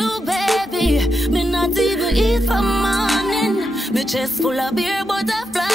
you, baby. Me not even eat for morning. Me chest full of beer, but I fly.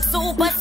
So super